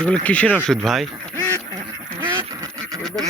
এগুলো কিসের ওষুধ ভাই?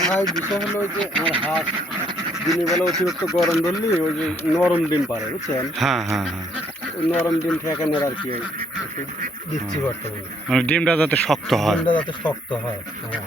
ভাই বিষয় হলো ওই যে আমার হাত। দিনের বেলা অতিরিক্ত গরম ধরলি ওই যে নরম ডিম পারে বুঝছেন? হ্যাঁ হ্যাঁ হ্যাঁ। ওই নরম ডিম ঠেকানোর আর কি দিচ্ছি বর্তমানে। মানে ডিমটা যাতে শক্ত হয়। ডিমটা যাতে শক্ত হয় হ্যাঁ।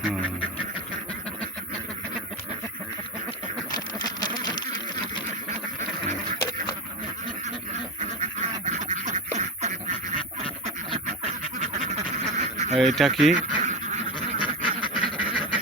এটা কি?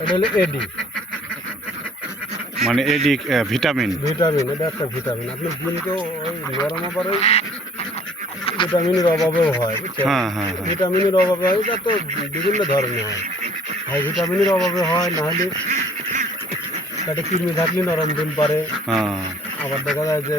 এটা হলো এডি মানে এডি ভিটামিন। ভিটামিন এটা একটা ভিটামিন। আপনি ডিমকে ওই গরম আবার ভিটামিনের অভাবেও হয় হ্যাঁ হ্যাঁ হ্যাঁ। ভিটামিনের অভাবে হয় এটা তো বিভিন্ন ধরনের হয়। হাই ভিটামিনের অভাবে হয় নাহলে পেটে কৃমি থাকলে নরম ডিম পারে। হ্যাঁ। আবার দেখা যায় যে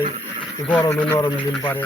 গরমে নরম ডিম পারে।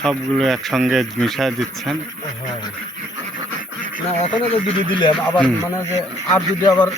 সবগুলো একসঙ্গে মিশায় দিচ্ছেন। হ্যাঁ। না এখন তো দুটো দিলাম আবার মানে যে আর যদি আবার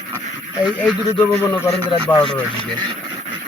এই এই দুটো দেবো মনে করেন যে রাত বারোটার দিকে।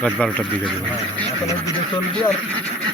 রাত বারোটার দিকে দেবেন হ্যাঁ হ্যাঁ, এখন এই দুটো চলবে আর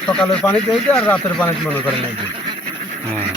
সকালের পানিতে হইতে আর রাতের পানিতে মনে করেন এই। হ্যাঁ।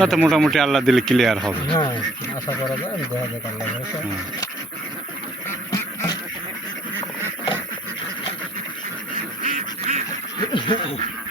তাতে মোটামুটি আল্লাহ দিলে ক্লিয়ার হবে। হ্যাঁ আশা করা যায় দেখা যাক আল্লাহ ভরসা। হুম।